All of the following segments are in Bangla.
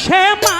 পাশে মানুষ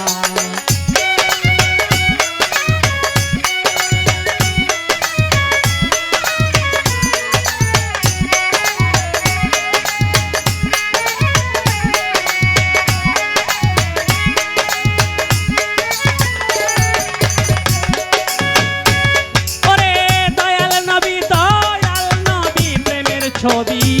ছবি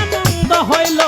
আনন্দ হইল।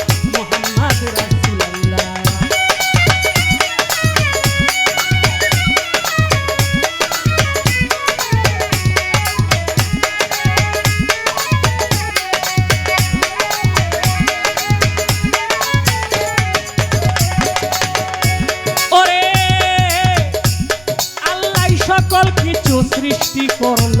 সকল কিছু সৃষ্টি করল।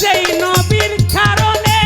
সেই নবীর কারণে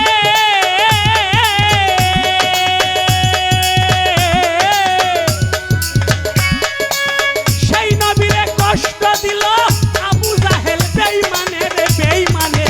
সেই নবীরে কষ্ট দিল আবু জাহেল বেইমানে রে বেইমানে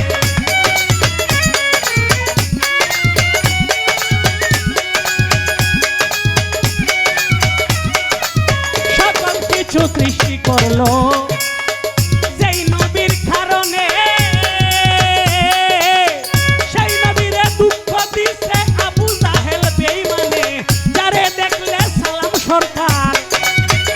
সকল কিছু সৃষ্টি করল।